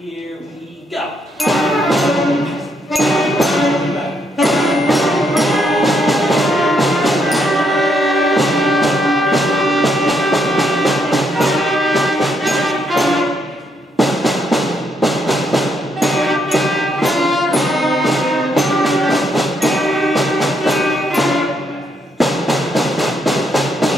Here we go.